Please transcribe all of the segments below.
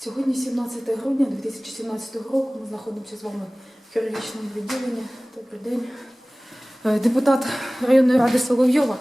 Сьогодні 17 грудня 2017 року. Ми знаходимося з вами в хірургічному відділенні. Добрий день. Е, Депутат районної ради Соловйова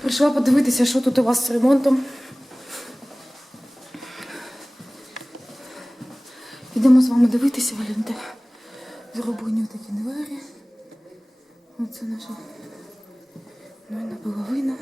прийшла подивитися, що тут у вас з ремонтом. Йдемо з вами дивитися, гляньте. Зроблені такі двері. Оце наша новина половина.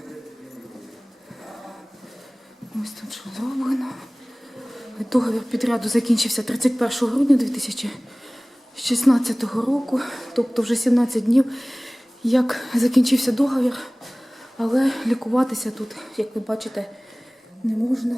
Ось тут що зроблено. Договір підряду закінчився 31 грудня 2016 року, тобто вже 17 днів, як закінчився договір, але лікуватися тут, як ви бачите, не можна.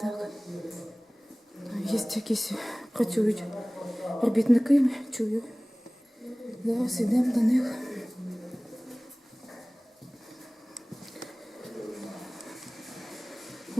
Так. Є якісь працюють робітники, чую. Зараз йдемо до них.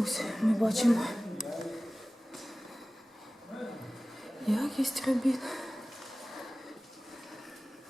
Ось ми бачимо якість робіт.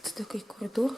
Це такий коридор.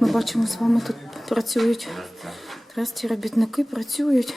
Ми бачимо з вами тут працюють. Ці робітники працюють.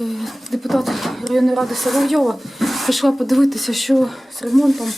Е, Депутат районної ради Соловйова прийшла подивитися, що з ремонтом,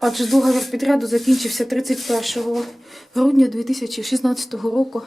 адже договір підряду закінчився 31 грудня 2016 року,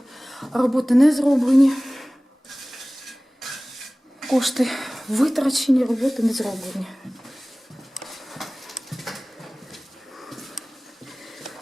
роботи не зроблені. Кошти витрачені, роботи не зроблені.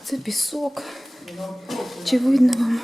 Це пісок. Чи видно вам?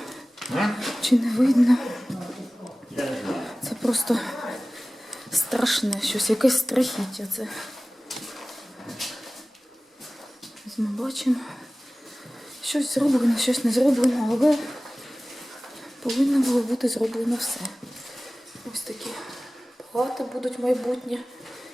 Чи не видно? Це просто страшне щось, якесь страхіття це. Ось ми бачимо. Щось зроблено, щось не зроблено, але повинно було бути зроблено все. Ось такі палати будуть майбутнє.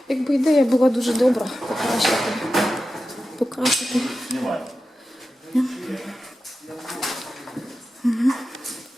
Якби ідея була дуже добра, покращити. Покращити.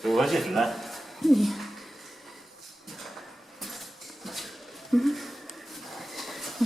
Руководитель, да? Ні.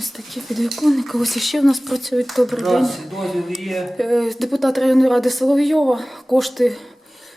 Ось такі підвіконники. Ось іще в нас працюють добрий день. дозвіл є. Е, Депутат районної ради Соловйова, кошти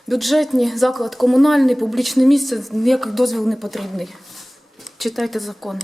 бюджетні, заклад комунальний, публічне місце, ніякий дозвіл не потрібний. Читайте закони.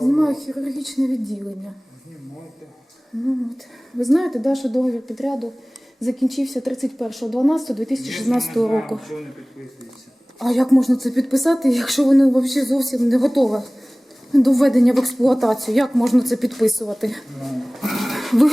Знімаю хірургічне відділення. Знімайте. Ну, от. Ви знаєте, да, що договір підряду закінчився 31.12.2016 року. Чого не підписується? А як можна це підписати, якщо воно взагалі зовсім не готове до введення в експлуатацію? Як можна це підписувати? Ви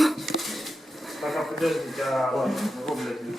Так, а подождіть, а роблять люди.